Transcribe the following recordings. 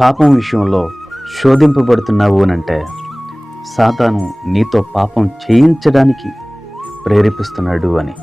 పాపం విషయంలో శోధింపబడుతున్నావు అనంటే సాతాను నీతో పాపం చేయించడానికి ప్రేరేపిస్తున్నాడు అని.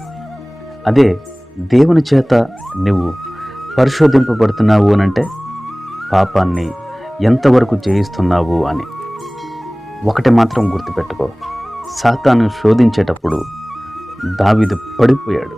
అదే దేవుని చేత నువ్వు పరిశోధింపబడుతున్నావు అనంటే పాపాన్ని ఎంతవరకు చేయిస్తున్నావు అని. ఒకటి మాత్రం గుర్తుపెట్టుకో. సాతాను శోధించేటప్పుడు దావిదు పడిపోయాడు.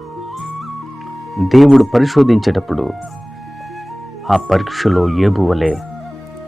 దేవుడు పరిశోధించేటప్పుడు ఆ పరీక్షలో ఏబువలే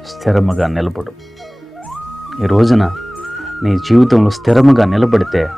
స్థిరముగా నిలబడు. ఈ రోజున నీ జీవితంలో స్థిరముగా నిలబడితే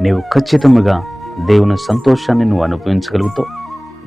నీవు ఖచ్చితముగా దేవుని సంతోషాన్ని నువ్వు అనుభవించగలుగుతావు.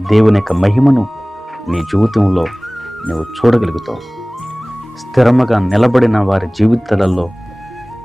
దేవుని యొక్క మహిమను నీ జీవితంలో నువ్వు చూడగలుగుతావు. స్థిరముగా నిలబడిన వారి జీవితాలలో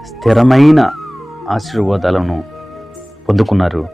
స్థిరమైన ఆశీర్వాదాలను పొందుకున్నారు.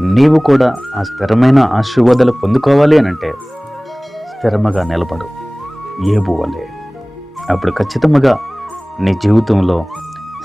నీవు కూడా ఆ స్థిరమైన ఆశీర్వాదాలు పొందుకోవాలి అని అంటే స్థిరముగా నిలబడు. ఏబు వలె. అప్పుడు ఖచ్చితంగా నీ జీవితంలో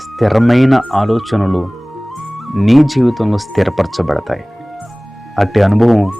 స్థిరమైన ఆలోచనలు నీ జీవితంలో స్థిరపరచబడతాయి. అట్టి అనుభవం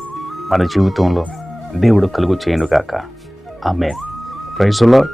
మన జీవితంలో దేవుడు కలుగు చేయనుగాక. ఆమె ప్రైజ్లో